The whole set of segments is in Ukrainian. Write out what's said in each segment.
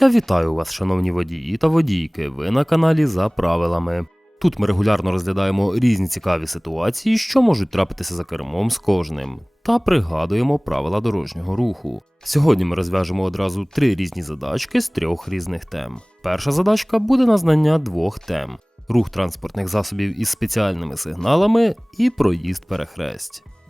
Я вітаю вас, шановні водії та водійки. Ви на каналі за правилами. Тут ми регулярно розглядаємо різні цікаві ситуації, що можуть трапитися за кермом з кожним, та пригадуємо правила дорожнього руху. Сьогодні ми розв'яжемо одразу три різні задачки з трьох різних тем. Перша задачка буде на знання двох тем: рух транспортних засобів із спеціальними сигналами і проїзд перехресть.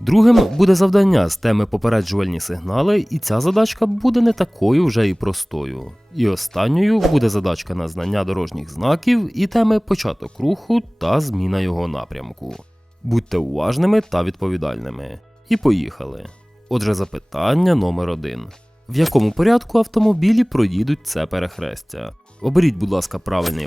Другим буде завдання з теми попереджувальні сигнали, і ця задачка буде не такою вже і простою. І останньою буде задачка на знання дорожніх знаків і теми початок руху та зміна його напрямку. Будьте уважними та відповідальними. І поїхали. Отже, запитання номер один: в якому порядку автомобілі проїдуть це перехрестя? Оберіть, будь ласка, правильний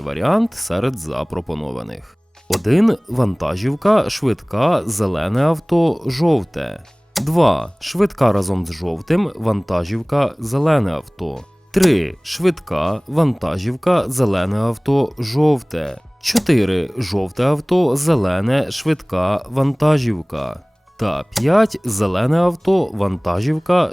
варіант серед запропонованих. 1. Вантажівка, швидка, зелене авто, жовте. 2. Швидка разом з жовтим, вантажівка, зелене авто. 3. Швидка, вантажівка, зелене авто, жовте. 4. Жовте авто, зелене, швидка, вантажівка. Та 5. Зелене авто, вантажівка,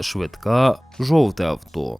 швидка, жовте авто.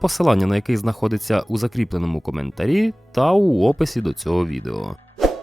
посилання на який знаходиться у закріпленому коментарі та у описі до цього відео.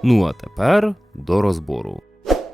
Ну а тепер до розбору.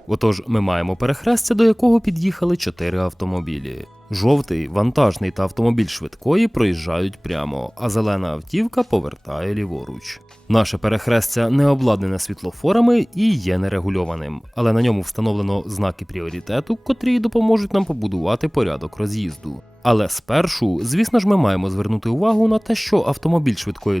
Отож, ми маємо перехрестя, до якого під'їхали чотири автомобілі. Жовтий, вантажний та автомобіль швидкої проїжджають прямо, а зелена автівка повертає ліворуч. Наше перехрестя не обладнане світлофорами і є нерегульованим, але на ньому встановлено знаки пріоритету, котрі допоможуть нам побудувати порядок роз'їзду. Але спершу, звісно ж, ми маємо звернути увагу на те, що автомобіль швидкої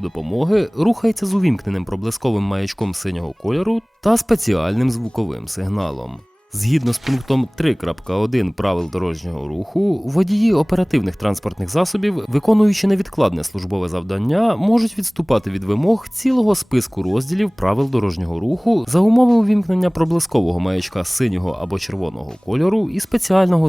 допомоги рухається з увімкненим проблисковим маячком синього кольору та спеціальним звуковим сигналом. Згідно з пунктом 3.1 правил дорожнього руху, водії оперативних транспортних засобів, виконуючи невідкладне службове завдання, можуть відступати від вимог цілого списку розділів правил дорожнього руху за умови увімкнення проблискового маячка синього або червоного кольору і спеціального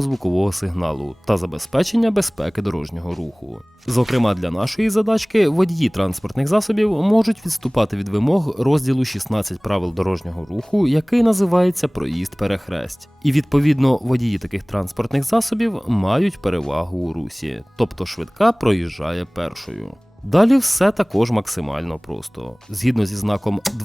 звукового сигналу та забезпечення безпеки дорожнього руху. Зокрема, для нашої задачки водії транспортних засобів можуть відступати від вимог розділу 16 правил дорожнього руху, який називається проїзд перехресть. І відповідно водії таких транспортних засобів мають перевагу у русі, тобто швидка проїжджає першою. Далі все також максимально просто. Згідно зі знаком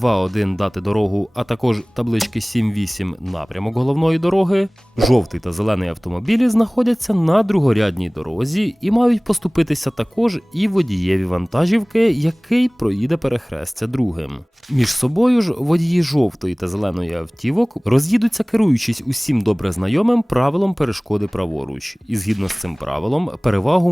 2.1 дати дорогу, а також таблички 7.8 напрямок головної дороги, жовтий та зелений автомобілі знаходяться на другорядній дорозі і мають поступитися також і водієві вантажівки, який проїде перехрестя другим. Між собою ж водії жовтої та зеленої автівок роз'їдуться, керуючись усім добре знайомим правилом перешкоди праворуч, і згідно з цим правилом перевагу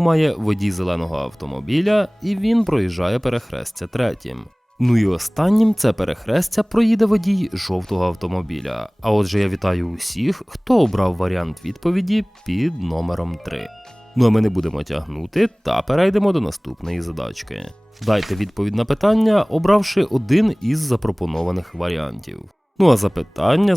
має водій зеленого автомобіля і він проїжджає перехрестя третім. Ну і останнім це перехрестя проїде водій жовтого автомобіля. А отже, я вітаю усіх, хто обрав варіант відповіді під номером 3. Ну а ми не будемо тягнути та перейдемо до наступної задачки. Дайте відповідь на питання, обравши один із запропонованих варіантів. Ну а запитання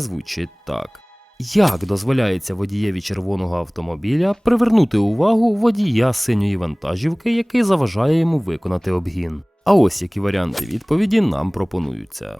звучить так. Як дозволяється водієві червоного автомобіля привернути увагу водія синьої вантажівки, який заважає йому виконати обгін? А ось які варіанти відповіді нам пропонуються: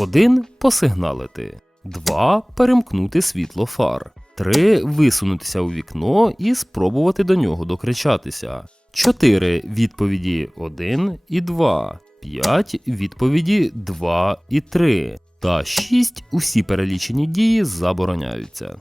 1. Посигналити, 2. Перемкнути світло фар, 3. Висунутися у вікно і спробувати до нього докричатися. 4. Відповіді 1 і 2. 5. Відповіді 2 і 3. Та 6. Усі перелічені дії забороняються.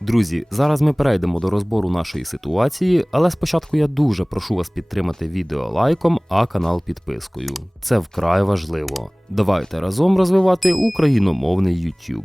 Друзі, зараз ми перейдемо до розбору нашої ситуації, але спочатку я дуже прошу вас підтримати відео лайком, а канал підпискою. Це вкрай важливо. Давайте разом розвивати україномовний YouTube.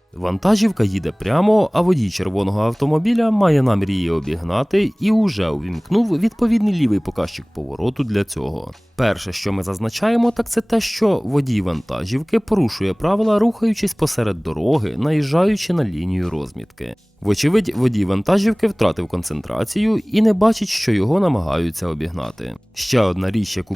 Вантажівка їде прямо, а водій червоного автомобіля має намір її обігнати і уже увімкнув відповідний лівий показчик повороту для цього. Перше, що ми зазначаємо, так це те, що водій вантажівки порушує правила, рухаючись посеред дороги, наїжджаючи на лінію розмітки. Вочевидь, водій вантажівки втратив концентрацію і не бачить, що його намагаються обігнати. Ще одна річ, яку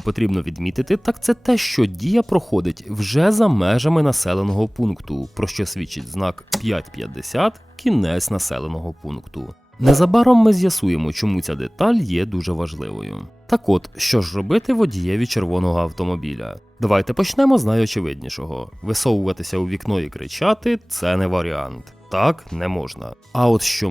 потрібно відмітити, так це те, що дія проходить вже за межами населеного пункту, про що свідчить знак 550 кінець населеного пункту. Незабаром ми з'ясуємо, чому ця деталь є дуже важливою. Так от, що ж робити водієві червоного автомобіля? Давайте почнемо з найочевиднішого: висовуватися у вікно і кричати це не варіант. Так не можна. А от що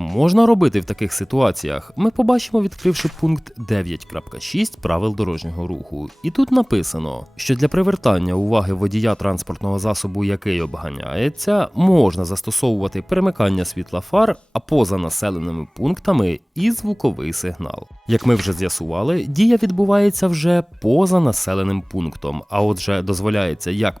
можна робити в таких ситуаціях, ми побачимо, відкривши пункт 9.6 правил дорожнього руху. І тут написано, що для привертання уваги водія транспортного засобу, який обганяється, можна застосовувати перемикання світла фар, а поза населеними пунктами і звуковий сигнал. Як ми вже з'ясували, дія відбувається вже поза населеним пунктом, а отже, дозволяється як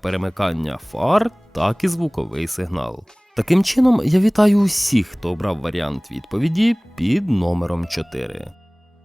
перемикання фар, так і звуковий сигнал. Таким чином, я вітаю усіх, хто обрав варіант відповіді під номером 4.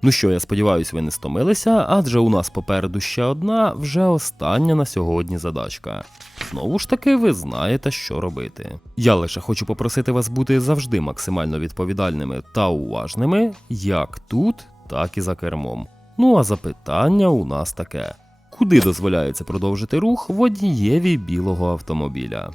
Ну що, я сподіваюся, ви не стомилися, адже у нас попереду ще одна, вже остання на сьогодні задачка. Знову ж таки, ви знаєте, що робити. Я лише хочу попросити вас бути завжди максимально відповідальними та уважними, як тут, так і за кермом. Ну а запитання у нас таке: куди дозволяється продовжити рух водієві білого автомобіля?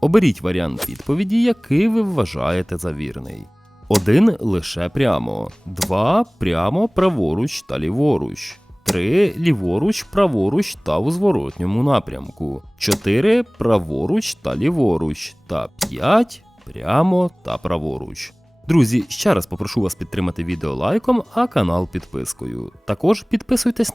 Оберіть варіант відповіді, який ви вважаєте за вірний. 1 лише прямо, 2 прямо праворуч та ліворуч, 3 ліворуч, праворуч та у зворотньому напрямку, 4 праворуч та ліворуч, та 5 прямо та праворуч. Друзі, ще раз попрошу вас підтримати відео лайком, а канал підпискою. Також підписуйтесь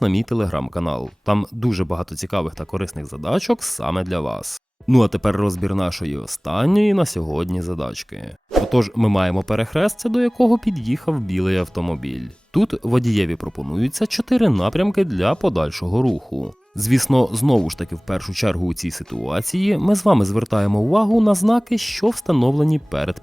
на мій телеграм-канал. Там дуже багато цікавих та корисних задачок саме для вас. Ну а тепер розбір нашої останньої на сьогодні задачки. Отож, ми маємо перехрестя, до якого під'їхав білий автомобіль. Тут водієві пропонуються чотири напрямки для подальшого руху. Звісно, знову ж таки, в першу чергу у цій ситуації ми з вами звертаємо увагу на знаки, що встановлені перед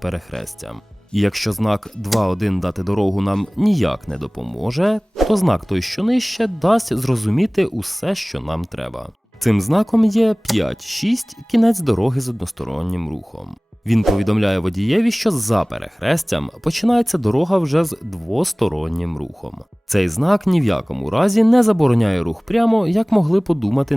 перехрестям. І якщо знак 2.1 дати дорогу нам ніяк не допоможе, то знак той, що нижче, дасть зрозуміти усе, що нам треба. Цим знаком є 5-6 кінець дороги з одностороннім рухом. Він повідомляє водієві, що за перехрестям починається дорога вже з двостороннім рухом. Цей знак ні в якому разі не забороняє рух прямо, як могли подумати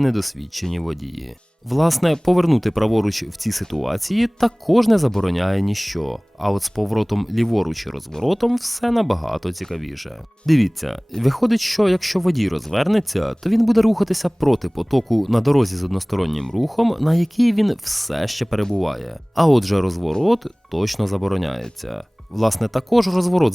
недосвідчені водії. Власне, повернути праворуч в цій ситуації також не забороняє ніщо, а от з поворотом ліворуч і розворотом все набагато цікавіше. Дивіться, виходить, що якщо водій розвернеться, то він буде рухатися проти потоку на дорозі з одностороннім рухом, на якій він все ще перебуває. А отже, розворот точно забороняється. Власне, також розворот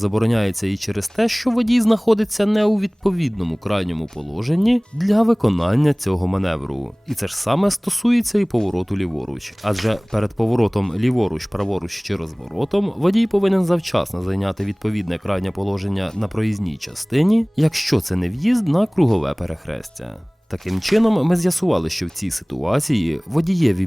забороняється і через те, що водій знаходиться не у відповідному крайньому положенні для виконання цього маневру. І це ж саме стосується і повороту ліворуч. Адже перед поворотом ліворуч, праворуч чи розворотом водій повинен завчасно зайняти відповідне крайнє положення на проїзній частині, якщо це не в'їзд на кругове перехрестя. Таким чином, ми з'ясували, що в цій ситуації водієві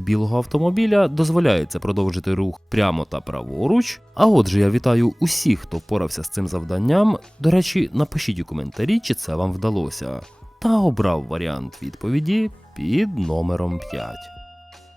білого автомобіля дозволяється продовжити рух прямо та праворуч. А отже, я вітаю усіх, хто впорався з цим завданням. До речі, напишіть у коментарі, чи це вам вдалося, та обрав варіант відповіді під номером 5.